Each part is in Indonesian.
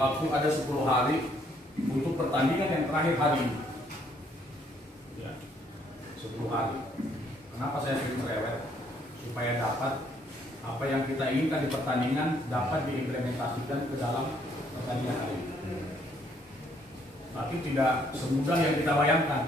waktu ada 10 hari untuk pertandingan yang terakhir hari ini. Ya, 10 hari. Kenapa saya sering cerewet? Supaya dapat apa yang kita inginkan di pertandingan dapat diimplementasikan ke dalam pertandingan hari ini. Tapi tidak semudah yang kita bayangkan.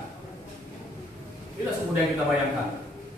Tidak semudah yang kita bayangkan.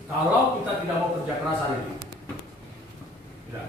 Kalau kita tidak mau kerja keras hari ini, ya,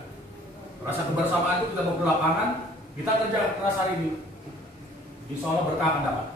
rasa kebersamaan itu kita mau ke lapangan, kita kerja keras hari ini. Insya Allah berkah akan dapat.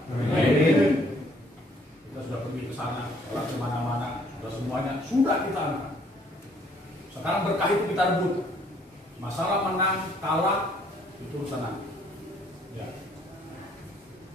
Kita sudah pergi ke sana, sholat ke mana-mana, sudah semuanya sudah kita angkat. Sekarang berkah itu kita rebut. Masalah menang, kalah, itu urusan nanti. Ya.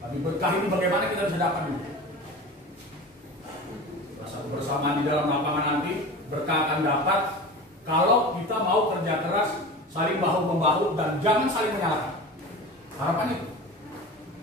Tapi berkah ini bagaimana kita bisa dapat ini? Rasa kebersamaan di dalam lapangan nanti berkah akan dapat kalau kita mau kerja keras, saling bahu membahu dan jangan saling menyalahkan. Harapan itu.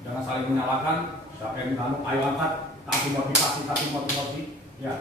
Jangan saling menyalahkan. Siapa yang ditanu, ayo angkat, kasih motivasi, kasih motivasi. Ya.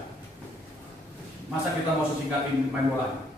Masa kita mau sesingkatin main bola?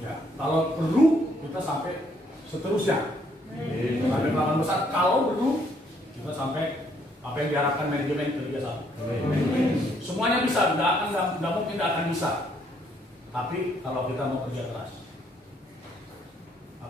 Ya. Kalau perlu kita sampai seterusnya. Sampai lawan besar. Kalau perlu kita sampai apa yang diharapkan manajemen ke Liga 1. Semuanya bisa, tidak akan tidak mungkin tidak akan bisa. Tapi kalau kita mau kerja keras,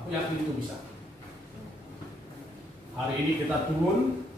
aku yakin itu bisa. Hari ini kita turun,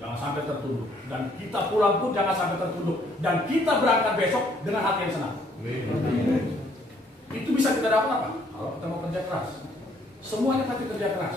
jangan sampai tertunduk. Dan kita pulang pun jangan sampai tertunduk. Dan kita berangkat besok dengan hati yang senang. Itu bisa kita dapat apa? Kalau kita mau kerja keras. Semuanya pasti kerja keras.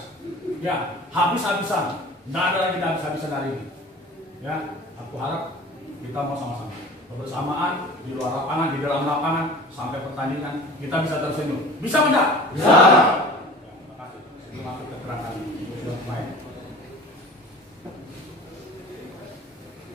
Ya, habis-habisan. Tidak ada lagi habis-habisan hari ini. Ya, aku harap kita mau sama-sama kebersamaan di luar lapangan, di dalam lapangan sampai pertandingan kita bisa tersenyum. Bisa tidak? Bisa. Ya, terima kasih. Terima kasih keterangan sudah main.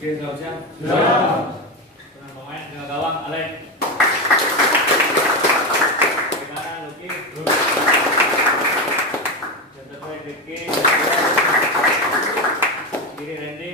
Oke, sudah siap? Ya. Tenang pemain, tinggal gawang, Alek. Gimana, Luki? Back, Rifki. Kiri, Randy.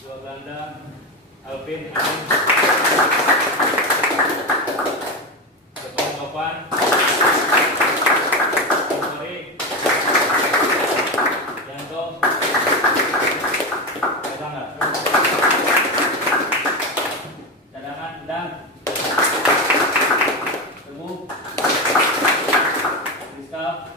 Dua gelandang, Alvin, Amin.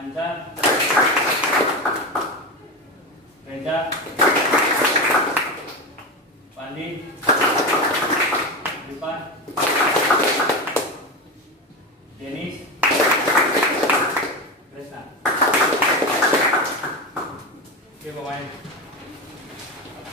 Mancan. Reja. Pandi. Dipan. Denis. Kresna. Oke pemain.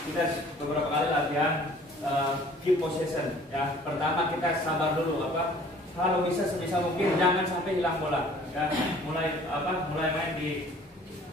Kita beberapa kali latihan uh, keep possession. Ya, pertama kita sabar dulu apa? Kalau bisa sebisa mungkin jangan sampai hilang bola. Ya, mulai apa? Mulai main di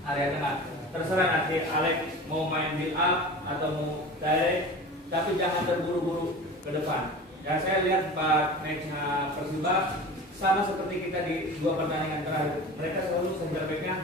area tengah. Terserah nanti Alex mau main build up atau mau direct, tapi jangan terburu-buru ke depan. Ya, saya lihat Pak matchnya Persiba sama seperti kita di dua pertandingan terakhir. Mereka selalu center back-nya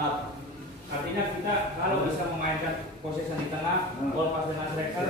up. Artinya kita kalau bisa memainkan posisi di tengah, ball pass dengan striker,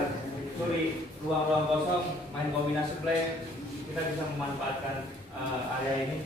curi ruang-ruang kosong, main kombinasi play, kita bisa memanfaatkan uh, area ini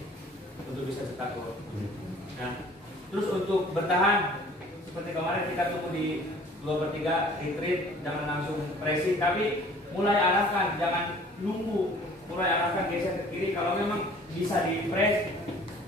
untuk bisa cetak gol. Nah, terus untuk bertahan seperti kemarin kita tunggu di dua per tiga retreat, jangan langsung pressing, tapi mulai arahkan, jangan nunggu, mulai arahkan geser ke kiri. Kalau memang bisa di press,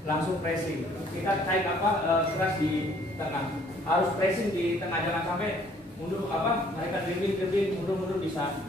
langsung pressing. Kita cari apa uh, keras di tengah. Harus pressing di tengah jangan sampai mundur apa mereka dribbling dribbling mundur mundur bisa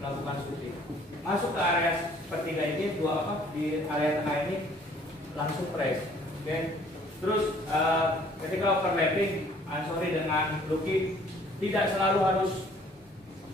melakukan shooting. Masuk ke area pertiga ini dua apa di area tengah ini langsung press. Oke. Terus uh, ketika overlapping sorry dengan Lucky tidak selalu harus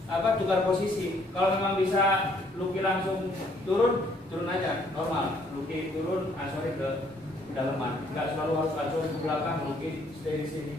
apa tukar posisi. Kalau memang bisa Lucky langsung turun, turun aja normal. Lucky turun, sorry ke dalaman. Nggak selalu harus langsung ke belakang, Lucky stay di sini.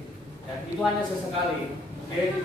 Ya, itu hanya sesekali. Oke,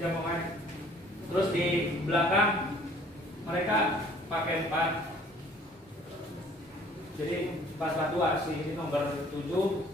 jam pemain. Terus di belakang mereka pakai empat. Jadi empat dua si ini nomor tujuh.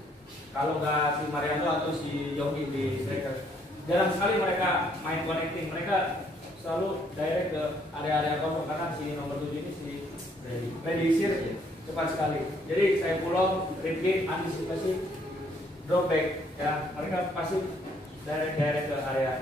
Kalau nggak si Mariano atau si Yogi di striker. Jarang sekali mereka main connecting. Mereka selalu direct ke area-area kosong karena sini nomor 7 ini sini predisir cepat sekali. Jadi saya pulang, repeat, antisipasi, drop back ya. Mereka pasti direct direct ke area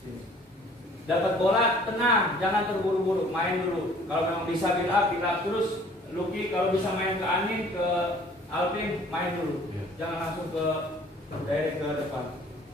sini. Dapat bola tenang, jangan terburu-buru, main dulu. Kalau memang bisa build up, build up terus. Lucky kalau bisa main ke angin, ke Alpin, main dulu. Iya. Jangan langsung ke direct ke depan.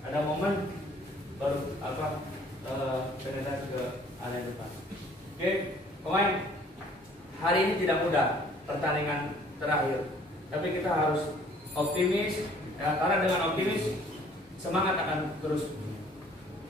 Ada momen baru apa penetrasi ke area depan. Oke, pemain hari ini tidak mudah pertandingan terakhir, tapi kita harus optimis ya, karena dengan optimis semangat akan terus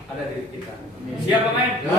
ada di kita. Siap pemain? Ya.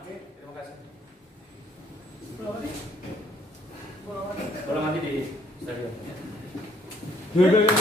Oke, terima kasih. Bola mati. Bola mati. Bola mati di stadion. Ya, ya, ya.